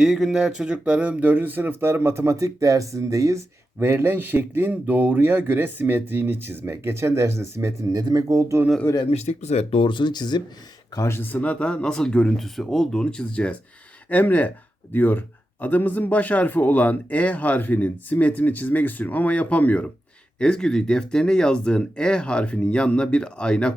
İyi günler çocuklarım. 4. sınıflar matematik dersindeyiz. Verilen şeklin doğruya göre simetriğini çizme. Geçen derste simetrinin ne demek olduğunu öğrenmiştik. Bu sefer doğrusunu çizip karşısına da nasıl görüntüsü olduğunu çizeceğiz. Emre diyor adımızın baş harfi olan E harfinin simetrini çizmek istiyorum ama yapamıyorum. Diyor, defterine yazdığın E harfinin yanına bir ayna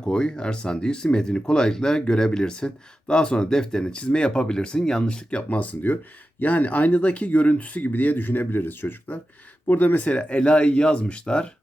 koy. Ersan diyor simetrini kolaylıkla görebilirsin. Daha sonra defterine çizme yapabilirsin. Yanlışlık yapmazsın diyor. Yani aynadaki görüntüsü gibi diye düşünebiliriz çocuklar. Burada mesela Ela'yı yazmışlar.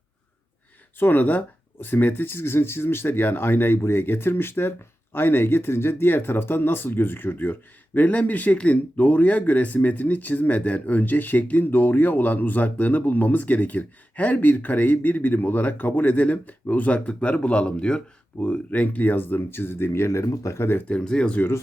Sonra da simetri çizgisini çizmişler. Yani aynayı buraya getirmişler. Aynayı getirince diğer taraftan nasıl gözükür diyor. Verilen bir şeklin doğruya göre simetrini çizmeden önce şeklin doğruya olan uzaklığını bulmamız gerekir. Her bir kareyi bir birim olarak kabul edelim ve uzaklıkları bulalım diyor. Bu renkli yazdığım, çizdiğim yerleri mutlaka defterimize yazıyoruz.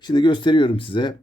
Şimdi gösteriyorum size.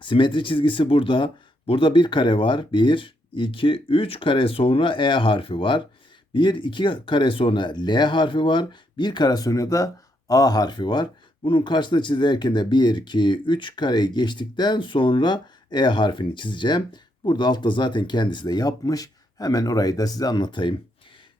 Simetri çizgisi burada. Burada bir kare var. 1, 2, 3 kare sonra E harfi var. 1, 2 kare sonra L harfi var. Bir kare sonra da A harfi var. Bunun karşısına çizerken de 1, 2, 3 kareyi geçtikten sonra E harfini çizeceğim. Burada altta zaten kendisi de yapmış. Hemen orayı da size anlatayım.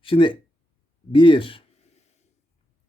Şimdi 1,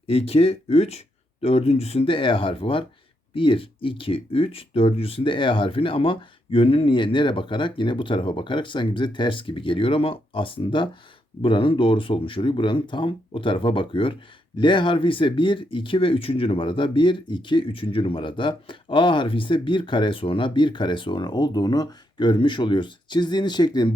2, 3, dördüncüsünde E harfi var. 1, 2, 3, dördüncüsünde E harfini ama yönünü niye nereye bakarak yine bu tarafa bakarak sanki bize ters gibi geliyor ama aslında buranın doğrusu olmuş oluyor. Buranın tam o tarafa bakıyor. L harfi ise 1, 2 ve 3. numarada. 1, 2, 3. numarada. A harfi ise bir kare sonra bir kare sonra olduğunu görmüş oluyoruz. Çizdiğiniz şeklin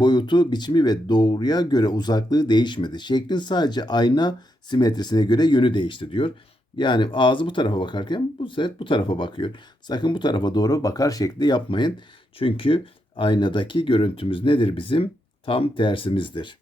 boyutu, biçimi ve doğruya göre uzaklığı değişmedi. Şeklin sadece ayna simetrisine göre yönü değişti diyor. Yani ağzı bu tarafa bakarken bu set bu tarafa bakıyor. Sakın bu tarafa doğru bakar şekli yapmayın. Çünkü aynadaki görüntümüz nedir bizim? Tam tersimizdir.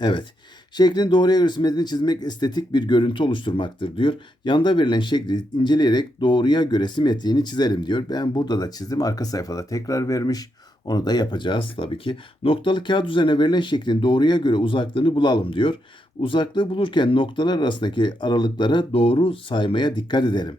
Evet. Şeklin doğruya göre simetrini çizmek estetik bir görüntü oluşturmaktır diyor. Yanda verilen şekli inceleyerek doğruya göre simetriğini çizelim diyor. Ben burada da çizdim. Arka sayfada tekrar vermiş. Onu da yapacağız tabii ki. Noktalı kağıt üzerine verilen şeklin doğruya göre uzaklığını bulalım diyor. Uzaklığı bulurken noktalar arasındaki aralıklara doğru saymaya dikkat edelim.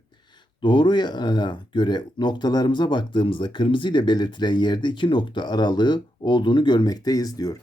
Doğruya e, göre noktalarımıza baktığımızda kırmızı ile belirtilen yerde iki nokta aralığı olduğunu görmekteyiz diyor.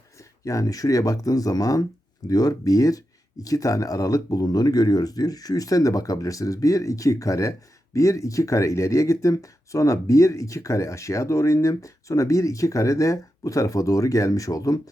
Yani şuraya baktığın zaman diyor bir, iki tane aralık bulunduğunu görüyoruz diyor. Şu üstten de bakabilirsiniz. Bir, iki kare. Bir, iki kare ileriye gittim. Sonra bir, iki kare aşağı doğru indim. Sonra bir, iki kare de bu tarafa doğru gelmiş oldum.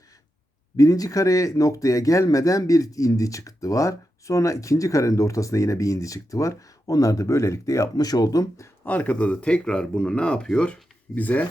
Birinci kare noktaya gelmeden bir indi çıktı var. Sonra ikinci karenin de ortasında yine bir indi çıktı var. Onlar da böylelikle yapmış oldum. Arkada da tekrar bunu ne yapıyor? Bize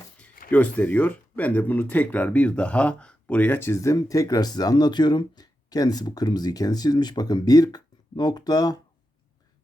gösteriyor. Ben de bunu tekrar bir daha buraya çizdim. Tekrar size anlatıyorum. Kendisi bu kırmızıyı kendisi çizmiş. Bakın bir nokta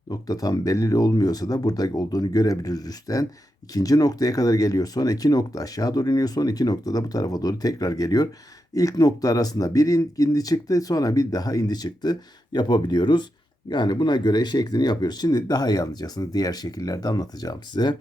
nokta tam belirli olmuyorsa da burada olduğunu görebiliriz üstten. İkinci noktaya kadar geliyor. Sonra iki nokta aşağı doğru iniyor. Son iki nokta da bu tarafa doğru tekrar geliyor. İlk nokta arasında bir indi çıktı. Sonra bir daha indi çıktı yapabiliyoruz. Yani buna göre şeklini yapıyoruz. Şimdi daha iyi anlayacaksınız. Diğer şekillerde anlatacağım size.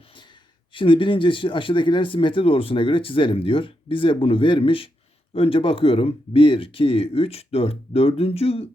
Şimdi birinci aşağıdakileri simetri doğrusuna göre çizelim diyor. Bize bunu vermiş. Önce bakıyorum. 1, 2, 3, 4. Dördüncü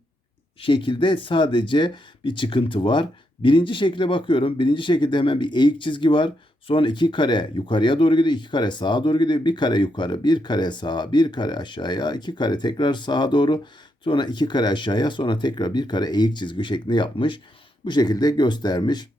şekilde sadece bir çıkıntı var. Birinci şekilde bakıyorum. Birinci şekilde hemen bir eğik çizgi var. Sonra iki kare yukarıya doğru gidiyor. iki kare sağa doğru gidiyor. Bir kare yukarı, bir kare sağa, bir kare aşağıya, iki kare tekrar sağa doğru. Sonra iki kare aşağıya, sonra tekrar bir kare eğik çizgi şeklinde yapmış. Bu şekilde göstermiş.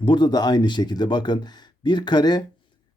Burada da aynı şekilde bakın. Bir kare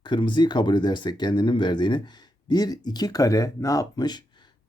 kırmızıyı kabul edersek kendinin verdiğini. Bir iki kare ne yapmış?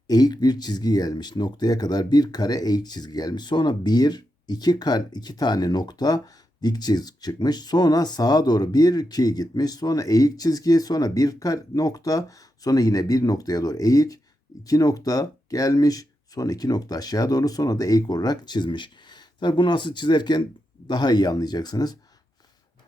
Eğik bir çizgi gelmiş. Noktaya kadar bir kare eğik çizgi gelmiş. Sonra bir, iki, kare, iki tane nokta dik çizgi çıkmış. Sonra sağa doğru bir iki gitmiş. Sonra eğik çizgi, sonra bir kare, nokta, sonra yine bir noktaya doğru eğik, iki nokta gelmiş. Sonra iki nokta aşağı doğru, sonra da eğik olarak çizmiş. Tabi bunu nasıl çizerken daha iyi anlayacaksınız.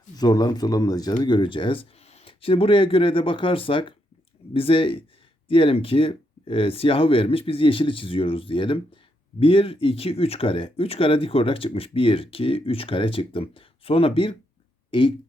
Zorlanıp zorlanmayacağını göreceğiz. Şimdi buraya göre de bakarsak bize diyelim ki e, siyahı vermiş. Biz yeşili çiziyoruz diyelim. 1, 2, 3 kare. 3 kare dik olarak çıkmış. 1, 2, 3 kare çıktım. Sonra bir eğik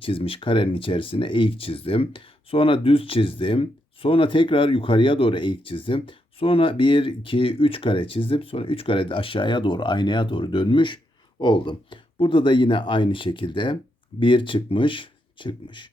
çizmiş karenin içerisine eğik çizdim. Sonra düz çizdim. Sonra tekrar yukarıya doğru eğik çizdim. Sonra 1, 2, 3 kare çizdim. Sonra 3 kare de aşağıya doğru aynaya doğru dönmüş oldum. Burada da yine aynı şekilde bir çıkmış çıkmış.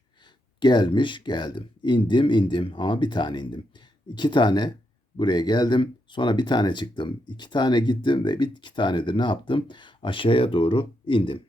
Gelmiş geldim. İndim indim ama bir tane indim. İki tane buraya geldim. Sonra bir tane çıktım. İki tane gittim ve bir iki tane de ne yaptım? Aşağıya doğru indim.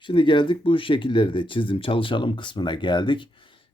Şimdi geldik bu şekilleri de çizdim. Çalışalım kısmına geldik.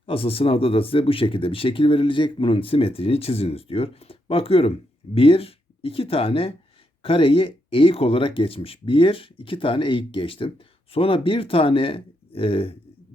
Asıl sınavda da size bu şekilde bir şekil verilecek. Bunun simetriğini çiziniz diyor. Bakıyorum. Bir, iki tane kareyi eğik olarak geçmiş. Bir, iki tane eğik geçtim. Sonra bir tane e,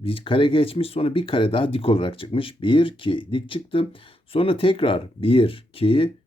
bir kare geçmiş. Sonra bir kare daha dik olarak çıkmış. Bir, iki dik çıktım. Sonra tekrar bir, iki,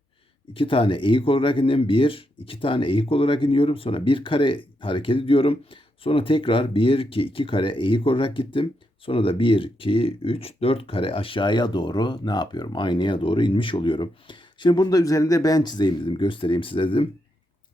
iki tane eğik olarak indim. Bir, iki tane eğik olarak iniyorum. Sonra bir kare hareket ediyorum. Sonra tekrar 1, 2, 2 kare eğik olarak gittim. Sonra da 1, 2, 3, 4 kare aşağıya doğru ne yapıyorum? Aynaya doğru inmiş oluyorum. Şimdi bunu da üzerinde ben çizeyim dedim. Göstereyim size dedim.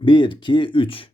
1, 2, 3.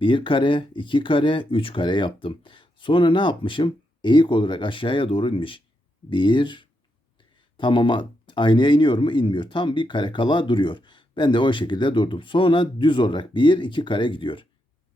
1 kare, 2 kare, 3 kare yaptım. Sonra ne yapmışım? Eğik olarak aşağıya doğru inmiş. 1, tam ama aynaya iniyor mu? İnmiyor. Tam bir kare kala duruyor. Ben de o şekilde durdum. Sonra düz olarak 1, 2 kare gidiyor.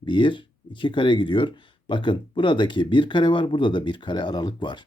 1, 2 kare gidiyor. Bakın buradaki bir kare var. Burada da bir kare aralık var.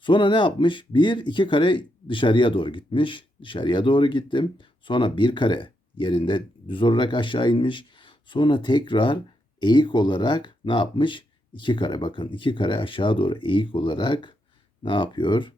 Sonra ne yapmış? 1, 2 kare dışarıya doğru gitmiş. Dışarıya doğru gittim. Sonra bir kare yerinde düz olarak aşağı inmiş. Sonra tekrar eğik olarak ne yapmış? 2 kare bakın. 2 kare aşağı doğru eğik olarak ne yapıyor?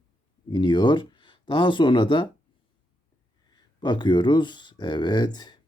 İniyor. Daha sonra da bakıyoruz. Evet.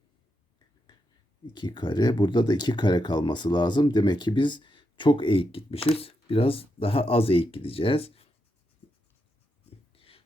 2 kare. Burada da 2 kare kalması lazım. Demek ki biz çok eğik gitmişiz. Biraz daha az eğik gideceğiz.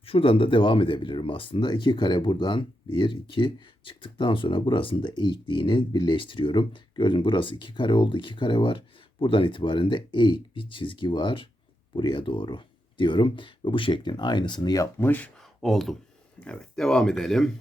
Şuradan da devam edebilirim aslında. 2 kare buradan 1, 2 çıktıktan sonra burasını da eğikliğini birleştiriyorum. Gördün burası 2 kare oldu. 2 kare var. Buradan itibaren de eğik bir çizgi var. Buraya doğru diyorum. Ve bu şeklin aynısını yapmış oldum. Evet devam edelim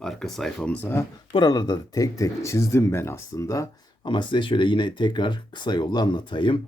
arka sayfamıza. Buralarda da tek tek çizdim ben aslında. Ama size şöyle yine tekrar kısa yolla anlatayım.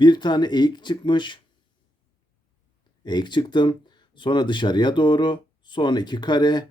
Bir tane eğik çıkmış. Eğik çıktım. Sonra dışarıya doğru. Sonra iki kare.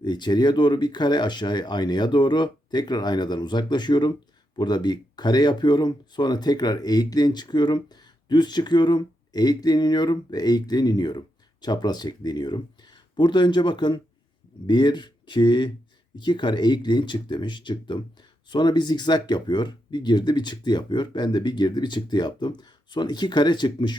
içeriye doğru bir kare. Aşağıya aynaya doğru. Tekrar aynadan uzaklaşıyorum. Burada bir kare yapıyorum. Sonra tekrar eğikliğin çıkıyorum. Düz çıkıyorum. Eğikliğin iniyorum ve eğikliğin iniyorum. Çapraz şekilde iniyorum. Burada önce bakın 1, 2, 2 kare eğikliğin çık demiş. Çıktım. Sonra bir zikzak yapıyor. Bir girdi bir çıktı yapıyor. Ben de bir girdi bir çıktı yaptım. Sonra iki kare çıkmış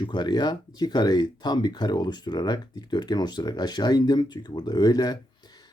yukarıya. İki kareyi tam bir kare oluşturarak dikdörtgen oluşturarak aşağı indim. Çünkü burada öyle.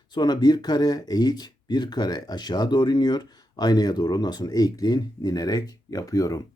Sonra bir kare eğik bir kare aşağı doğru iniyor. Aynaya doğru ondan sonra eğikliğin inerek yapıyorum.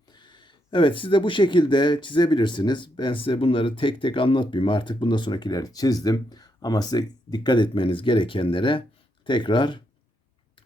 Evet siz de bu şekilde çizebilirsiniz. Ben size bunları tek tek anlatmayayım. Artık bundan sonrakileri çizdim. Ama size dikkat etmeniz gerekenlere tekrar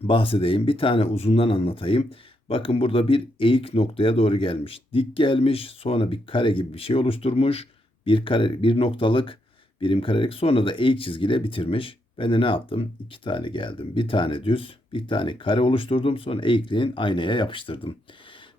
bahsedeyim. Bir tane uzundan anlatayım. Bakın burada bir eğik noktaya doğru gelmiş. Dik gelmiş. Sonra bir kare gibi bir şey oluşturmuş. Bir kare bir noktalık birim karelik sonra da eğik çizgiyle bitirmiş. Ben de ne yaptım? İki tane geldim. Bir tane düz, bir tane kare oluşturdum. Sonra eğikliğin aynaya yapıştırdım.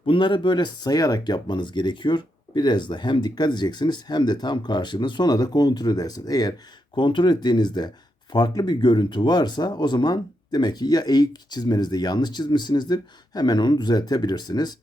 Bunları böyle sayarak yapmanız gerekiyor. Biraz da hem dikkat edeceksiniz hem de tam karşılığını sonra da kontrol edersiniz. Eğer kontrol ettiğinizde farklı bir görüntü varsa o zaman demek ki ya eğik çizmenizde yanlış çizmişsinizdir. Hemen onu düzeltebilirsiniz.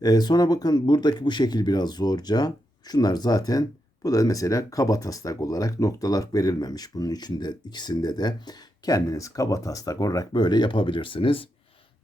Ee, sonra bakın buradaki bu şekil biraz zorca. Şunlar zaten bu da mesela kaba taslak olarak noktalar verilmemiş bunun içinde ikisinde de. Kendiniz kaba taslak olarak böyle yapabilirsiniz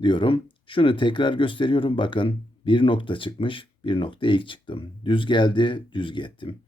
diyorum. Şunu tekrar gösteriyorum. Bakın bir nokta çıkmış. Bir nokta eğik çıktım. Düz geldi. Düz gittim.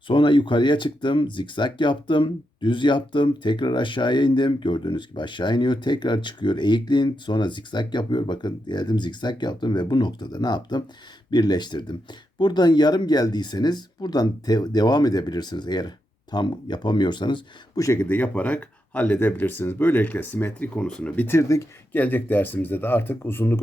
Sonra yukarıya çıktım. Zikzak yaptım. Düz yaptım. Tekrar aşağıya indim. Gördüğünüz gibi aşağı iniyor. Tekrar çıkıyor eğikliğin. Sonra zikzak yapıyor. Bakın geldim zikzak yaptım ve bu noktada ne yaptım? Birleştirdim. Buradan yarım geldiyseniz buradan devam edebilirsiniz eğer tam yapamıyorsanız. Bu şekilde yaparak halledebilirsiniz. Böylelikle simetri konusunu bitirdik. Gelecek dersimizde de artık uzunluk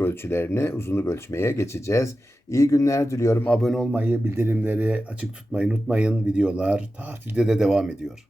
ölçülerini, uzunluk ölçmeye geçeceğiz. İyi günler diliyorum. Abone olmayı, bildirimleri açık tutmayı unutmayın. Videolar tatilde de devam ediyor.